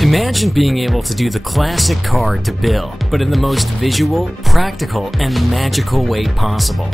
Imagine being able to do the classic card to bill, but in the most visual, practical, and magical way possible.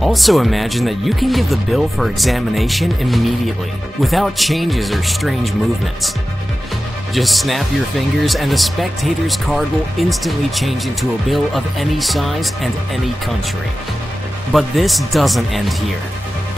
Also imagine that you can give the bill for examination immediately, without changes or strange movements. Just snap your fingers and the spectator's card will instantly change into a bill of any size and any country. But this doesn't end here.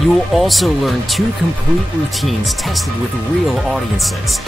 You will also learn two complete routines tested with real audiences.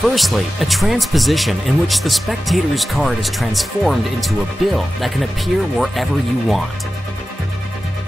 Firstly, a transposition in which the spectator's card is transformed into a bill that can appear wherever you want.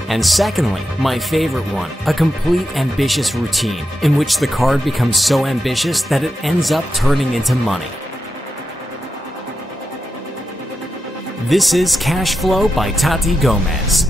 And secondly, my favorite one, a complete ambitious routine in which the card becomes so ambitious that it ends up turning into money. This is Cash Flow by Taty Gomez.